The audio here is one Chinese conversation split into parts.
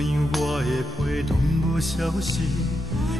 样我的陪同无消息，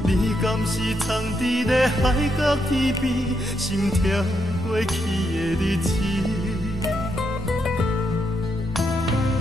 你敢是藏伫咧海角天边，心痛过去的日子？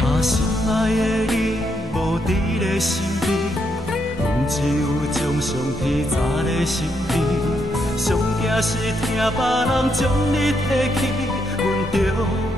啊，心爱的你无伫咧身边，阮只有将上天砸咧心边，上惊是听别人将你提起，阮着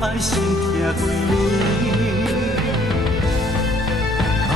爱心痛几年。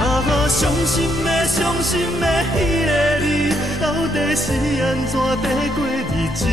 啊，伤心的，伤心的，迄个你到底是安怎度过日子？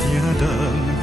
听人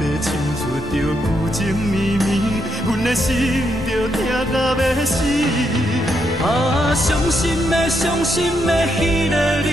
在倾诉着旧情绵绵，阮的心就痛到要死。啊，伤心的，伤心的，迄个你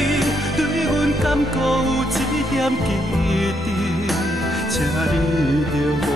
对阮敢搁有一点记忆？请你着原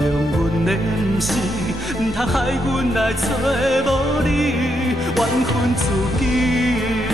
谅阮的不是。唔通害阮来找无你，怨恨自己。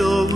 为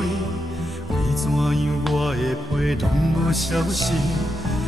怎样我的屁拢无消息，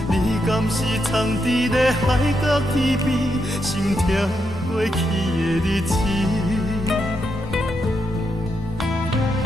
你敢是藏伫咧海角天边，心痛过去的日子？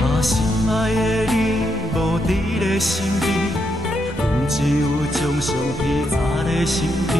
啊，心爱的你无伫咧身边，阮只有将相片扎咧心边，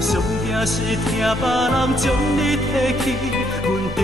上惊是听别人将你提起，阮着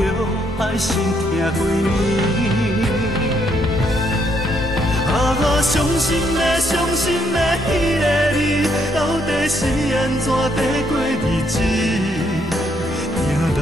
爱心痛几年。啊，伤心的，伤心的，迄个你到底是安怎过日子？听人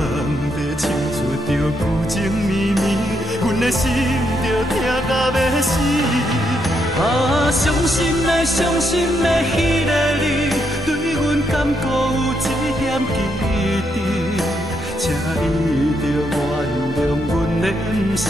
在倾诉着旧情绵绵，阮的心就痛到要死。啊，伤心的，伤心的，迄个你对阮敢搁有一点记忆？请你着原谅阮的不是，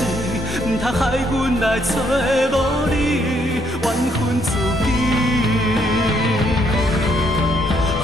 通害阮来找无你。怨恨自己，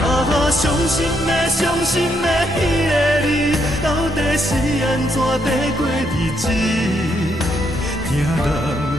啊，伤心的，伤心的，迄个你到底是安怎度过日子？听人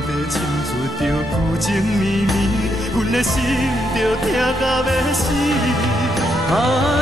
在倾诉着旧情绵绵，阮的心就痛到要死。啊，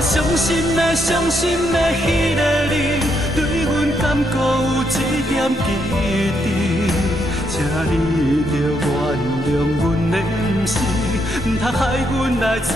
伤心的，伤心的，迄个你对阮感觉有一点记忆？请你着原谅阮的不是，唔通害阮来找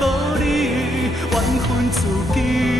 无你，怨恨自己。